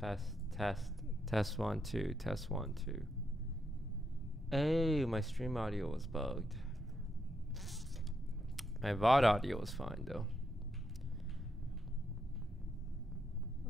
Test, test, test one, two, test one, two. Hey, my stream audio was bugged. My VOD audio was fine though.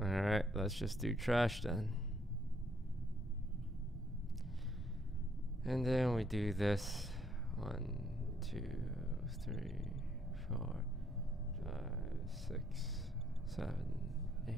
Alright, let's just do trash then. And then we do this. One, two, three, four, five, six, seven, eight,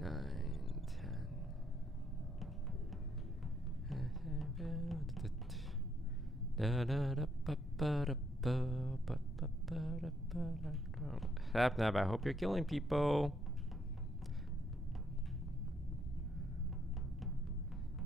nine, Sapnap, I hope you're killing people.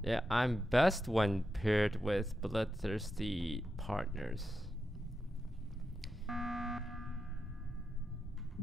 Yeah, I'm best when paired with bloodthirsty partners.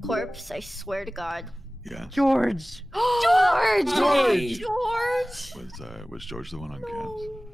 Corpse, I swear to God. Yeah. George. George! George! George! Was uh, was George the one on cams?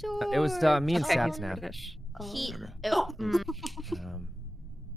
George! It was uh, me and Okay. Sapnap. He. Okay. Oh, mm. Um,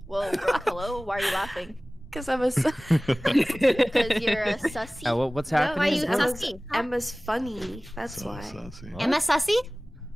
Whoa, Brooke, hello? Why are you laughing? Because I'm a. s- Because you're a sussy. uh, what, what's No, happening? why you Emma? Emma's, Sussy, huh? Emma's funny. That's So why. sassy. What? Am sussy?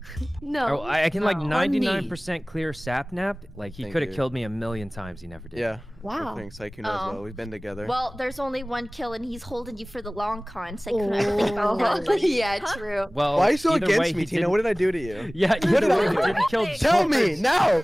No. Oh, I, I can like 99% clear Sapnap. Like he could have killed me a million times. He never did. Yeah. Wow. Thanks, Saiku knows Oh. well. We've been together. Well, there's only one kill, and he's holding you for the long con, so I couldn't think about that. Oh, But yeah, true. Well, Why are you so against way, me, Tina? didn't- What did I do to you? Yeah, What did I way, he do? didn't kill Tell me George. now.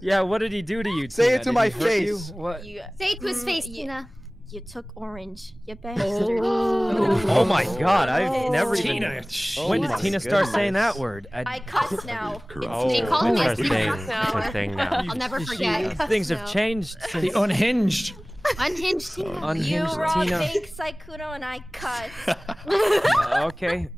Yeah, what did he do to you? Say Tina? it to Did my he hurt you? face. What? You, Say it to his Mm, face, Tina. you took orange, you bastard. Oh my God! I've Oh. never even. Tina. Oh when did my Tina start saying that word? I cuss now. Correct. Oh, They called me a it's thing. now. It's her thing now. I'll never She- forget. Things have now. changed The unhinged. Unhinged Tina. You unhinged raw Tina. fake Sykkuno and I cuss. Uh, okay.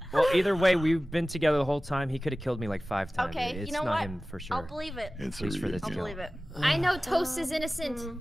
Well, either way, we've been together the whole time. He could have killed me like five times. Okay, it's you know not what? him for sure. I'll believe it. It's At least for really this I'll yeah. believe it. I know Toast is innocent.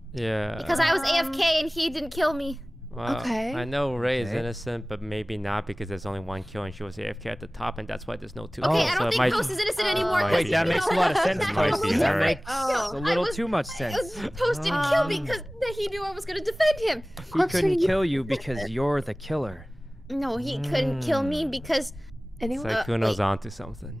Yeah. because I was AFK and he didn't kill me. Well, Okay. I know Ray is Okay. innocent, but maybe not because there's only one kill and she was AFK at the top, and that's why there's no two. Okay, kills. I So don't it think might- Toast is innocent Oh, anymore. might 'cause be Wait, that her. makes a lot of sense. It might That makes Oh. a I little was- too much sense. was- Toast didn't kill me Um, because he knew I was gonna defend him. He Corpse, are couldn't you- kill you because you're the killer. No, he couldn't kill me Mm. because Anyone? Uh, Sykkuno's wait. onto something.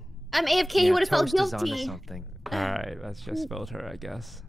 I'm AFK. he would have felt Toast is onto guilty. something. Alright, let's just vote her, I guess.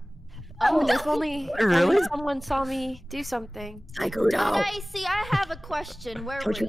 Oh, if only, Really? only someone saw me do something. Dicey, I see. I have a question. Where were you?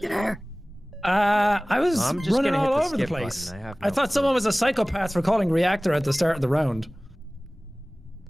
Uh, I was I'm just running gonna all the over the place. button. I have I thought clue. someone was a psychopath for calling reactor at the start of the round.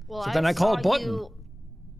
Well, So then I called saw button. You...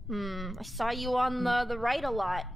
Hmm. I saw you on the the right a lot.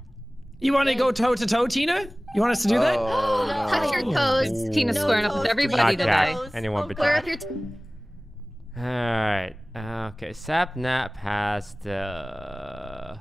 You want to go toe to toe, Tina? You want us to do that? Oh, No. Touch your toes. Tina's No squaring up with everybody please. Not today. Jack. Anyone but Oh, Square Jack. up your. Alright. Okay, Sapnap has the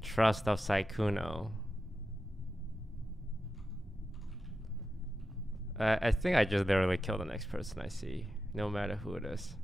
trust of Sykkuno. I think I just literally kill the next person I see, no matter who it is.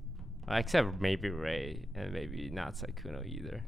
Except maybe Ray, and maybe not Sykkuno either.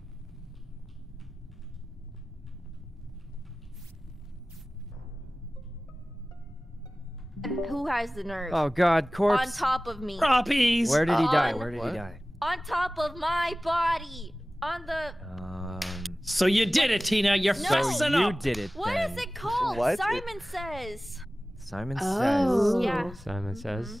Who has the nerve? Oh God, corpse. on top of me. Proppies. Where did he die? On Where did what? he die? On top of my body. On the. Um. So you did it, Tina. You're No. So fessing you did it. What then. is it called? What? Simon says. Simon Oh. says. Yeah. Simon says.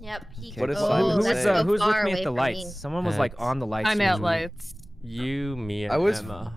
Yep. He Okay. What does Oh, Simon Who was, uh, so who with me at away the lights? me. Someone was like on the lights. I'm at lights. You, me, and I was- Emma.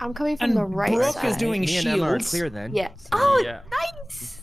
I'm coming from And the right Brooke side. is doing Me and Emma are shields. clear then. Yes. Oh, Yeah. nice.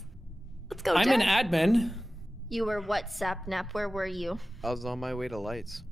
Let's go. I'm an admin. You were what, Sapnap? Where were you? I was on my way to lights.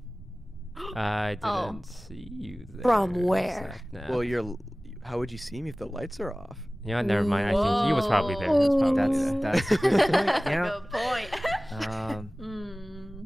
I didn't Oh. see you there. From where? Sapnap. Well, you're. How would you see me if the lights are off? Yeah, know, never mind. I think he was probably there. He was probably That's there. that's a good point. Yeah. Good point. Um. Hmm.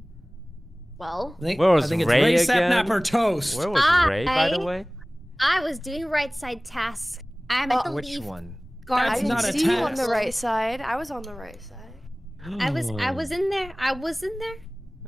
Well, I think, Where was I think it's Ray Ray again? Sapnap or Toast. Where was Ray, by the way? I was doing right side tasks. I'm at the Which leaf one? Guard. I didn't not a see you on the right side. I was on the right side. I was I was in there. I was in there.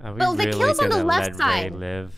Are we well, the kill's on the gonna left let Ray side. live?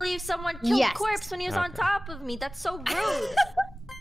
I believe someone killed Yes. Corpse when he was on top of me. That's so rude.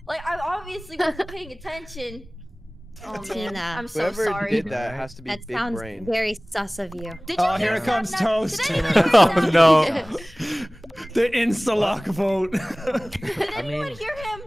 like I obviously wasn't paying attention. Oh, man. Tina. I'm so Whoever sorry. did that has to be That big sounds brain. very sus of you. Did you Oh, here it that? comes Did toast. Oh no. The insta lock vote. Did I anyone mean- hear him?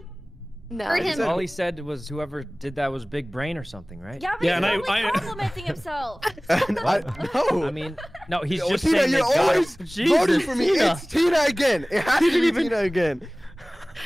No. Heard him. All he said was whoever did that was big brain or something, right? Yeah, but Yeah, he's and I- only I- complimenting himself. I, no. I mean, no, he's Yo, just Tina, saying you're they got always him. Jesus, voting for me. Tina. It's Tina again. It has to be Tina again.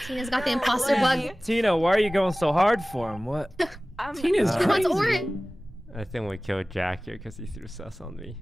Tina's got the imposter Literally. bug. Tina, why are you going so hard for him? What? I'm- Tina's Uh, crazy. orange. I think we killed Jack here because he threw sus on me.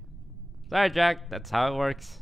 Sorry, Jack. That's how it works.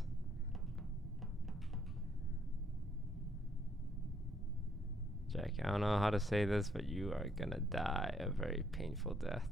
Jack, I don't know how to say this, but you are gonna die a very painful death.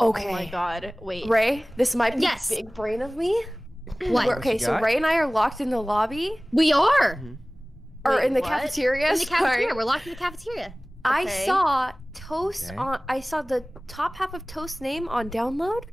Okay. Oh my god. Wait. Ray, this might be Yes. big brain of me. What? We're- okay, so? Ray and I are locked in the lobby We are. or Wait, in the what? cafeteria. In the sorry. cafeteria. We're locked in the cafeteria. I saw Toast Okay. on. I saw the top half of Toast's name on download,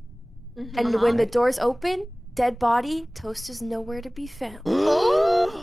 Mhm. and Uh-huh. when the doors open, dead body. Toast is nowhere to be found. Wait,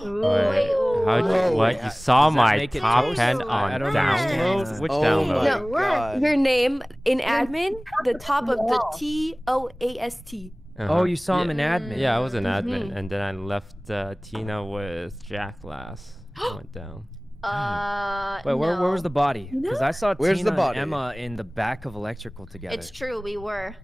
Wait, how'd you, what? You saw that my top toast? 10 on download? understand. Which Oh download? No, Your name in admin, the top of the T O A S T. Oh, Uh-huh. you saw him in admin. Yeah, I was an admin, Mhm. and then I left uh, Tina with Jack last. I went down. Uh. Wait, where, where was the body? Because I saw Where's Tina the body? and Emma in the back of electrical together. It's true. We were.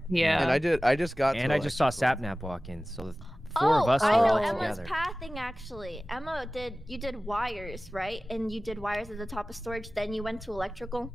Yeah. And I did. I just got. to And I just saw. Sapnap walk in, so the four oh, of us I were know all Emma's together. pathing actually. Emma did. You did wires, right? And you did wires at the top of storage. Then you went to electrical,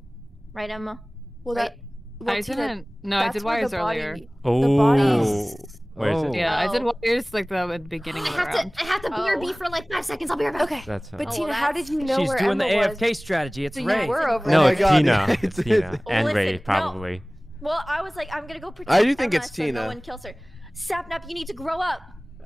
right, Emma? Well, Right. that. Well, I Tina, didn't. No, I did wires the body- earlier. The Oh, bodies. Where's Oh. it? Yeah, I did Oh. wires like the at the beginning I of the have round. to. I have to be Oh. BRB for like five seconds. I'll be right back. Okay, That's but Oh, well, Tina, how did you know She's where doing Emma the was? AFK strategy. It's So you Ray. were over No, oh my it's God, Tina. it's- It's it's- Tina. Well, And Ray, listen, no. probably. Well, I was like, I'm gonna go protect. I do think Emma it's so No one kills her. Sapnap, you need to grow up.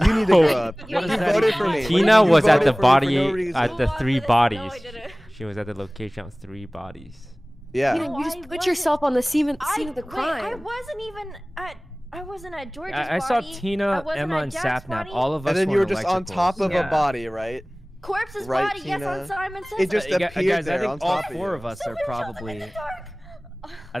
You need to Oh. grow up. What You does that voted mean? for me. Tina was at the for me for body no at the Oh, three bodies. No, I didn't. She was at the location of three bodies. Yeah. Tina, you just I put yourself on the scene, I, of the wait, crime. I wasn't even at. I wasn't at George's I, I saw body. I Tina, wasn't Emma, and Jack's Sapnap. body. All of us And then you were just on top of electricals. a body, right? Corpse's Right, body. Yes, on Tina? Simon says. It just gu- appeared guys, I think on all top of four you. of us So are probably. in the dark. I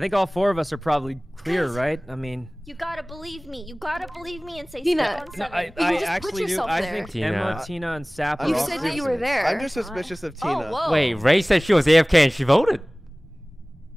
think all four of us are probably clear, Guys. right? I mean, You gotta believe me. You gotta believe me and say Tina, on no, seven. I, You I just put actually do. yourself I there. think Tina. Emma, Tina, and Sap You said that you were there. I'm just suspicious of Oh, Tina. whoa. Wait, Ray said she was AFK and she voted.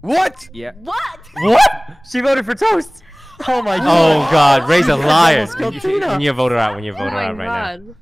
What? Yeah. What? What? She voted for Toast. Oh my Oh God, Ray's a liar. almost killed You, Tina. you vote her out when you Oh vote her my out right now.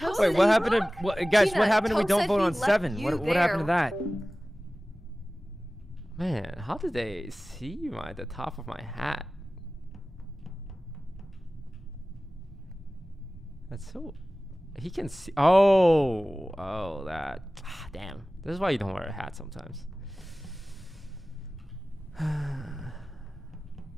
god. Wait, what happened to what, guys? Tina, what happened if we don't vote on seven? What, what happened to that? Man, how did they see my the top of my hat? That's so. He can see. Oh, oh, that. Ah, damn. This is why you don't wear a hat sometimes.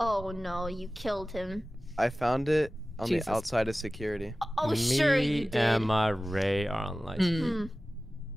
Oh no, you killed him. I found it on Jesus. the outside of security. Oh Me, sure you did. Emma, Ray are on lights. Mm. Hmm.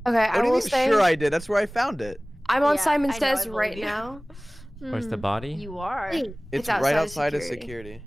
Okay, What I do you will mean say sure I did? That's where I found it. I'm on Yeah, Simon I Says right you. now. Where's the Hmm. body? You are. Wait, It's, It's right outside of outside of security. security.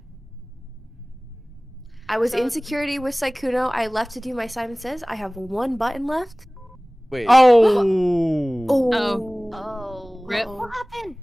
I was So- in security with Sykkuno. I left to do my Simon Says. I have one button left. Wait. Oh. Oh. Oh. Rip. Uh-oh. What happened?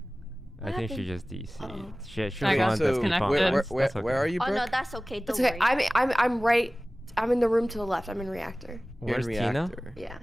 I think she just DC'd. Uh-oh. She, she I was got So keep disconnected. where, where, where, okay. where are you, Oh no, that's okay. Don't It's okay. worry. I'm I'm I'm right. I'm in the room to the left. I'm in reactor. You're in Where's Tina? Yeah.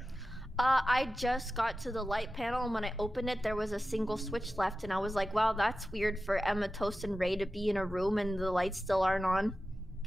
Uh, I just got to the light panel, and when I opened it, there was a single switch left, and I was like, "Wow, that's weird for Emma Toast and Ray to be in a room and the lights still aren't on."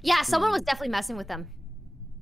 Yeah, someone was definitely messing with them.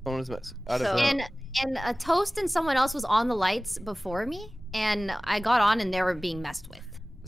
Someone was mess- out of So- the- And and a toast and someone else was on the lights before me, and I got on and they were being messed with.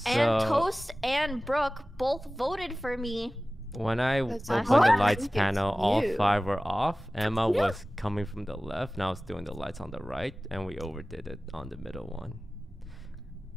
And So- Toast and Brooke both voted for me When I That's opened awesome. the lights panel, all five were off. Emma you. was coming from the left, and I was doing the lights on the right, and we overdid it on the middle one.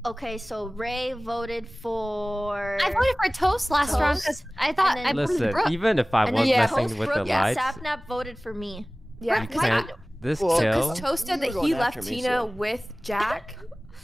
Okay, so Ray voted for. I voted for Toast last round because I thought and I then- voted Listen, Brooke. even if I and was then Yeah. messing Toast, with Brooke, the and lights, Sapnap voted for me. Yeah, you because can't. This Well, kill, Because Toast said that he left me, Tina so- with Jack,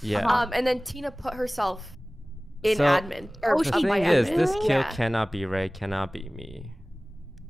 yeah. um, and then Tina put herself in So, admin. Or Oh, the she up by thing is, admin. this kill Yeah. cannot be Ray, cannot be me.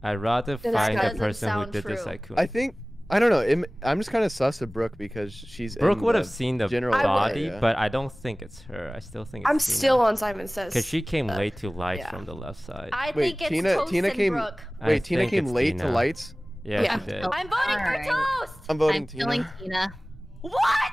I'd rather That find the person who did this true. at Kun. I think I don't know. It, I'm just kind of sus of Brooke because she's. Brooke in would the have seen the general I would. body, area. but I don't think it's her. I still think it's I'm Tina. still on Simon Says. Because she came uh, late to lights yeah. from the left side. I Wait, think it's Tina- Toast Tina and came- Brooke. I Wait, Tina came it's late to lights. Yeah, Yeah. she did. Oh, I'm voting for Alright. Toast. I'm voting I'm Tina. killing Tina. What?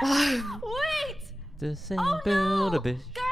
Wait. This Oh ain't build no, a bitch. guys.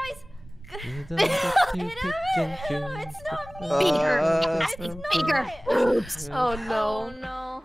You don't get to pick and choose. it's not me. Uh, it's It's not. bigger. Oh Oh no. no.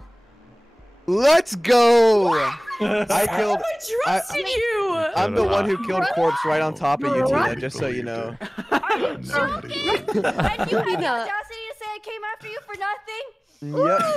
Let's go! I killed. I trusted you. I'm the one who killed Brooke. Corpse right on top of you, Tina. Just so you know. it. Are you joking? believed and you had the audacity to say I came after you for nothing?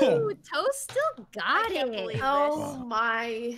Yeah. Ooh, Toast still got it. believe Oh my.